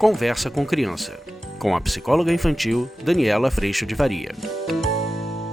Conversa com Criança, com a psicóloga infantil Daniela Freixo de Faria.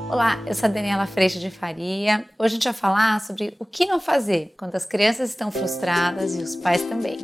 Olá, eu sou a Daniela Freixo de Faria. Hoje a gente vai falar sobre o que não fazer quando as crianças estão frustradas e os pais também.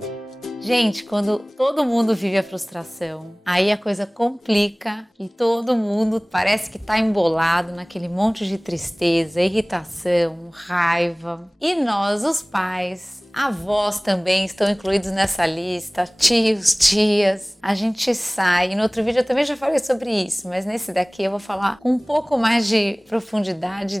Gente, quando todo mundo vive a frustração, aí a coisa complica e todo mundo parece que está embolado naquele monte de tristeza, irritação, raiva. E nós, os pais, avós também estão incluídos nessa lista, tios, tias. A gente sai. No outro vídeo eu também já falei sobre isso, mas nesse daqui eu vou falar com um pouco mais de profundidade e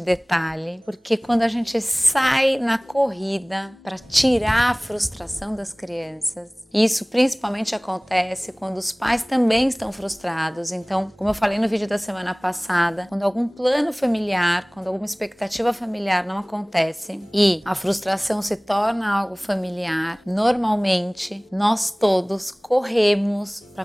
detalhe, porque quando a gente sai na corrida para tirar a frustração das crianças, isso principalmente acontece quando os pais também estão frustrados. Então, como eu falei no vídeo da semana passada, quando algum plano familiar, quando alguma expectativa familiar não acontece e a frustração se torna algo algo familiar, normalmente nós todos corremos para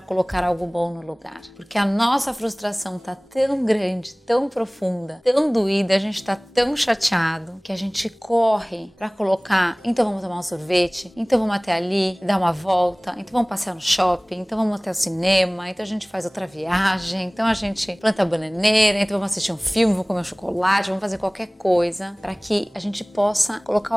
colocar algo bom no lugar. Porque a nossa frustração tá tão grande, tão profunda, tão doída, a gente está tão chateado que a gente corre para colocar, então vamos tomar um sorvete, então vamos até ali, dar uma volta, então vamos passear no shopping, então vamos até o cinema, então a gente faz outra viagem, então a gente planta bananeira, então vamos assistir um filme, vamos comer um chocolate, vamos fazer qualquer coisa para que a gente possa colocar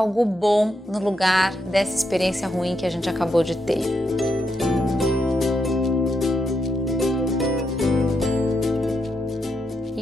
algo bom no lugar lugar dessa experiência ruim que a gente acabou de ter.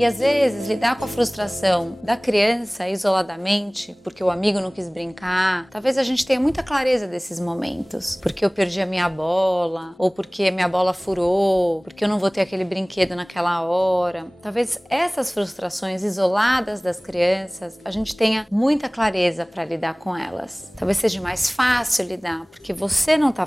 E às vezes lidar com a frustração da criança isoladamente, porque o amigo não quis brincar, talvez a gente tenha muita clareza desses momentos. Porque eu perdi a minha bola, ou porque minha bola furou, porque eu não vou ter aquele brinquedo naquela hora. Talvez essas frustrações isoladas das crianças, a gente tenha muita clareza para lidar com elas. Talvez seja mais fácil lidar, porque você não está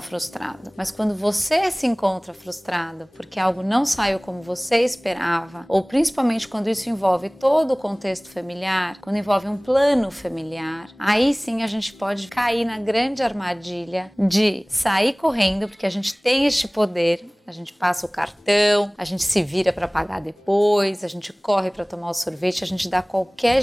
frustrado. Mas quando você se encontra frustrado porque algo não saiu como você esperava, ou principalmente quando isso envolve todo o contexto familiar, quando envolve um plano familiar, aí sim a gente pode cair na grande armadilha de sair correndo, porque a gente tem este poder, a gente passa o cartão, a gente se vira para pagar depois, a gente corre para tomar o sorvete, a gente dá qualquer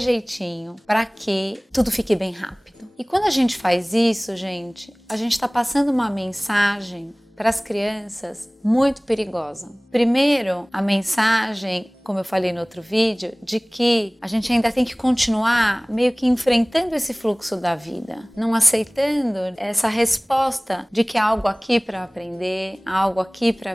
jeitinho para que tudo fique bem rápido. E quando a gente faz isso, gente, a gente está passando uma mensagem para as crianças muito perigosa. Primeiro, a mensagem como eu falei no outro vídeo, de que a gente ainda tem que continuar meio que enfrentando esse fluxo da vida, não aceitando essa resposta de que há algo aqui para aprender, há algo aqui para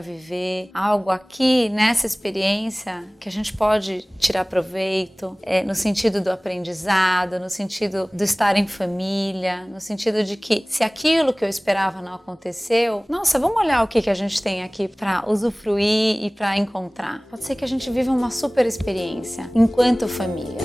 viver, há algo aqui nessa experiência que a gente pode tirar proveito, é, no sentido do aprendizado, no sentido do estar em família, no sentido de que se aquilo que eu esperava não aconteceu, nossa, vamos olhar o que, que a gente tem aqui para usufruir e para encontrar. Pode ser que a gente viva um uma super experiência enquanto família.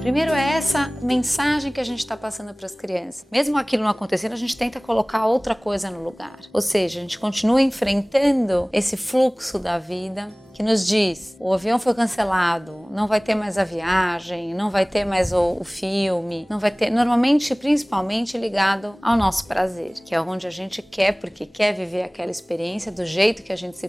Primeiro é essa mensagem que a gente está passando para as crianças. Mesmo aquilo não acontecendo, a gente tenta colocar outra coisa no lugar. Ou seja, a gente continua enfrentando esse fluxo da vida que nos diz: o avião foi cancelado, não vai ter mais a viagem, não vai ter mais o, o filme, não vai ter. Normalmente, principalmente ligado ao nosso prazer, que é onde a gente quer, porque quer viver aquela experiência do jeito que a gente se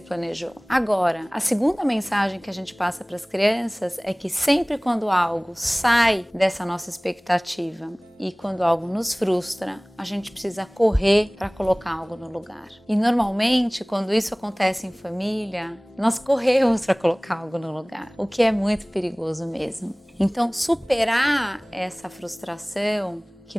planejou. Agora, a segunda mensagem que a gente passa para as crianças é que sempre quando algo sai dessa nossa expectativa e quando algo nos frustra, a gente precisa correr para colocar algo no lugar. E normalmente, quando isso acontece em família, nós corremos para colocar algo no lugar, o que é muito perigoso mesmo. Então, superar essa frustração que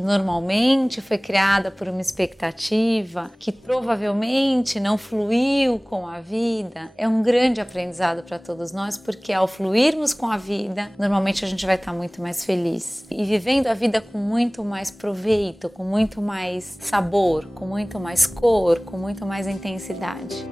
normalmente foi criada por uma expectativa que provavelmente não fluiu com a vida, é um grande aprendizado para todos nós, porque ao fluirmos com a vida, normalmente a gente vai estar muito mais feliz e vivendo a vida com muito mais proveito, com muito mais sabor, com muito mais cor, com muito mais intensidade.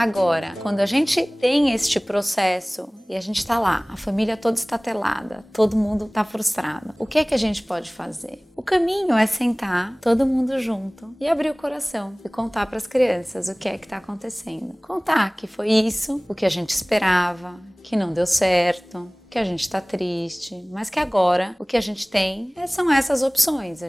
Agora, quando a gente tem este processo e a gente está lá, a família toda está telada, todo mundo está frustrado, o que é que a gente pode fazer? O caminho é sentar todo mundo junto e abrir o coração e contar para as crianças o que é que está acontecendo. Contar que foi isso, o que a gente esperava, que não deu certo, que a gente está triste, mas que agora o que a gente tem é, são essas opções. A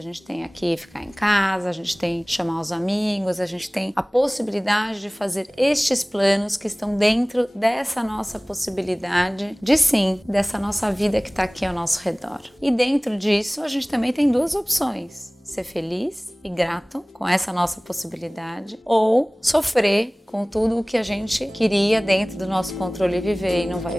gente tem aqui ficar em casa, a gente tem chamar os amigos, a gente tem a possibilidade de fazer estes planos que estão dentro dessa nossa possibilidade de sim, dessa nossa vida que está aqui ao nosso redor. E dentro disso, a gente também tem duas opções ser feliz e grato com essa nossa possibilidade ou sofrer com tudo o que a gente queria dentro do nosso controle viver e não vai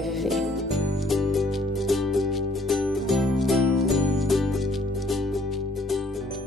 viver.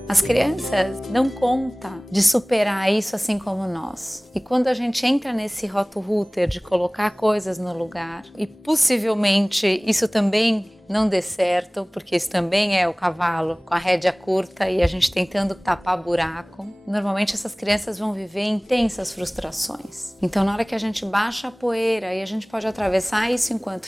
As crianças dão conta de superar isso assim como nós. E quando a gente entra nesse roto-router de colocar coisas no lugar, e possivelmente isso também não dê certo, porque isso também é o cavalo com a rédea curta e a gente tentando tapar buraco. Normalmente essas crianças vão viver intensas frustrações. Então, na hora que a gente baixa a poeira e a gente pode atravessar isso enquanto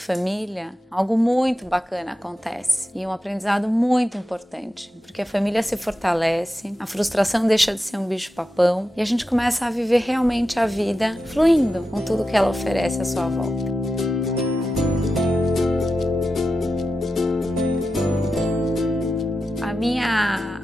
família, algo muito bacana acontece e um aprendizado muito importante, porque a família se fortalece, a frustração deixa de ser um bicho-papão e a gente começa a viver realmente a vida fluindo com tudo que ela oferece à sua volta.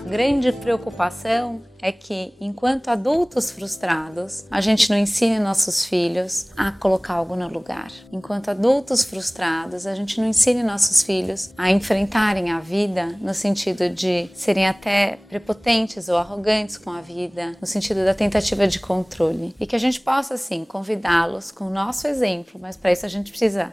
Grande preocupação é que, enquanto adultos frustrados, a gente não ensine nossos filhos a colocar algo no lugar. Enquanto adultos frustrados, a gente não ensine nossos filhos a enfrentarem a vida no sentido de serem até prepotentes ou arrogantes com a vida, no sentido da tentativa de controle. E que a gente possa, assim, convidá-los com o nosso exemplo, mas para isso a gente precisa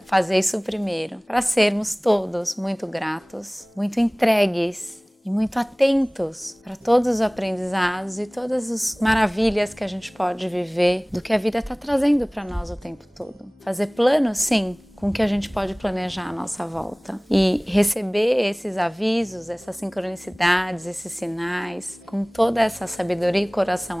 fazer isso primeiro, para sermos todos muito gratos, muito entregues e muito atentos para todos os aprendizados e todas as maravilhas que a gente pode viver do que a vida está trazendo para nós o tempo todo. Fazer planos, sim, com que a gente pode planejar a nossa volta e receber esses avisos, essas sincronicidades, esses sinais, com toda essa sabedoria e coração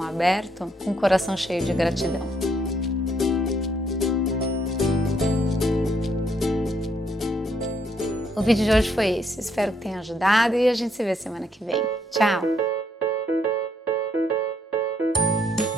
aberto, o coração cheio de gratidão. O vídeo de hoje foi esse. Espero que tenha ajudado e a gente se vê semana que vem. Tchau!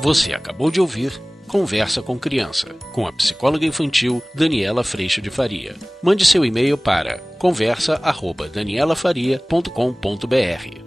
Você acabou de ouvir Conversa com Criança, com a psicóloga infantil Daniela Freixo de Faria. Mande seu e-mail para conversa@danielafaria.com.br.